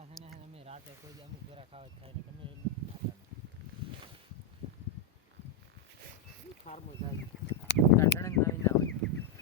આટલા થઈને અમે રાતે કોઈ દી અમુક ઘરે ખાવા થાય ને તમે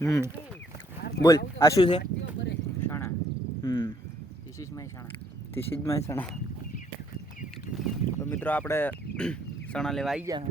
એમ બોલ આ શું છે? સણા હમ. ધીસ ઇઝ માય સણા તીસી જ માં સણા તો મિત્રો આપણે સણા લેવા આવી ગયા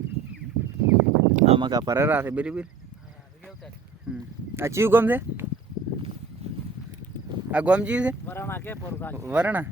આમાં કા પરેરા છે બરાબર? હમ. આ ચિયું ગમ છે? આ ગોમજી છે? વરાણા કે પર વરણા?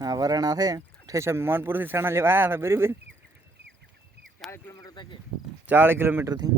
હા વરણા છે. ઠેસા મોનપુરથી સણા લેવા આવ્યા હતા બરાબર? 40 કિલોમીટર તકે ચાલીસ કિલોમીટરથી.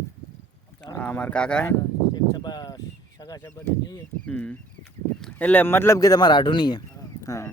હા મારા કાકા હે સગા સબા નહીં હમ. એટલે મતલબ કે તમારા આઢું નહીં હા.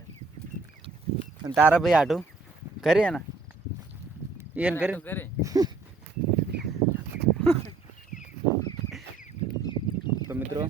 અને તારા ભાઈ આઢું? ઘરે એના? એને ઘરે. તો મિત્રો,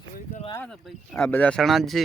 આ બધા સણા જ છે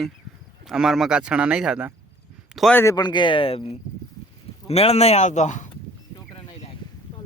અમારામાં કાચ સણા નહીં થતા. થોય છે પણ કે મેળ નહીં આવતો.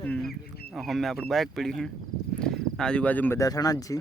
હમ આપણું બાઇક પડ્યું છે. આજુબાજુ બધા સણા જ છે